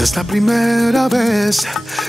Es la primera vez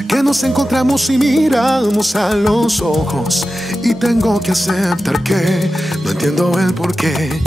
que nos encontramos y miramos a los ojos y tengo que aceptar que no entiendo el por qué.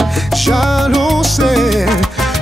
Ya lo sé,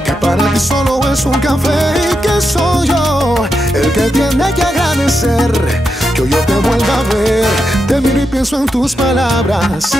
que para ti solo es un café y que soy yo el que tiene que agradecer que hoy yo te vuelva a ver. Te miro y pienso en tus palabras,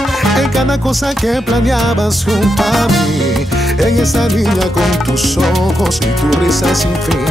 en cada cosa que planeabas junto a mí, en esa niña con tus ojos y tu risa sin fin.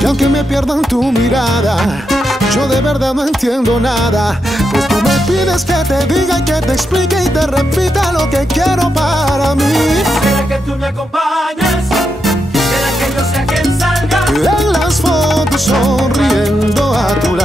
Y aunque me pierda en tu mirada, yo de verdad no entiendo nada. Pues tú me pides que te diga y que te explique y te repita lo que quiero para mí. ¿Será que tú me acompañas?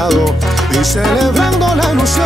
Y celebrando la ilusión.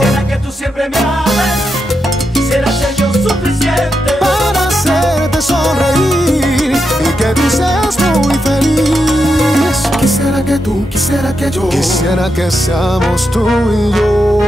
¿Será que tú siempre me ames? ¿Será ser yo suficiente? Para hacerte sonreír y que tú seas muy feliz. Quisiera que tú, quisiera que yo, quisiera que seamos tú y yo.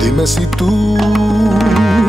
Dime si tú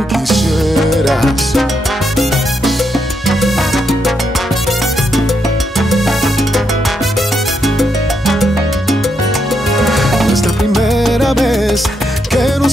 quisieras.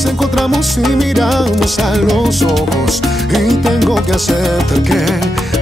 Nos encontramos y miramos a los ojos y tengo que aceptar que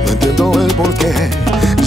no entiendo el porqué.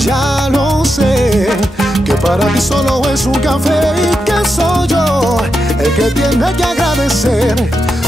Ya lo sé, que para ti solo es un café y que soy yo el que tiene que agradecer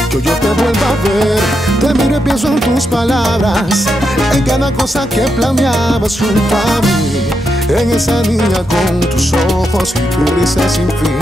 que yo te vuelva a ver. Te miro y pienso en tus palabras, en cada cosa que planeabas junto a mí. En esa niña con tus ojos y tu risa sin fin.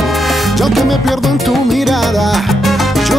Yo que me pierdo en tu mirada,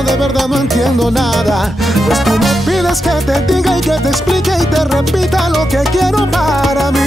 de verdad no entiendo nada. Pues tú me pides que te diga y que te explique y te repita lo que quiero para mí.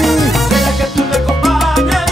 ¿Será que tú me acompañas?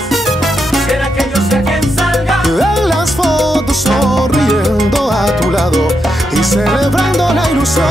¿Será que yo sea quien salga? En las fotos sonriendo a tu lado y celebrando la ilusión.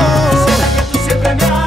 ¿Será que tú siempre me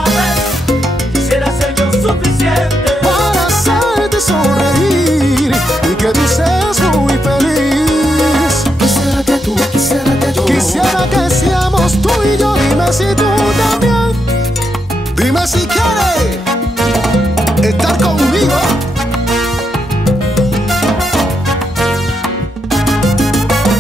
conmigo.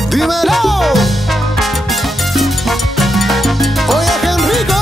Dímelo. Oye, qué rico.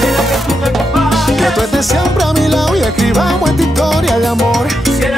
¿Será que tú me Que tú estés siempre a mi lado y escribamos esta historia de amor. ¿Será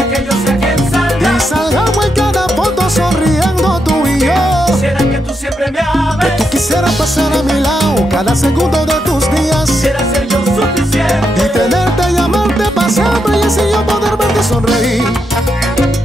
quisieras pasar a mi lado cada segundo de tus días. ¿Será ser yo suficiente? Y tenerte y amarte para siempre y así yo poder verte sonreír.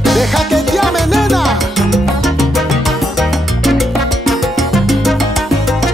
Deja que te ame, nena.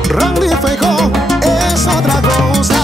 Randy Feijó es otra cosa.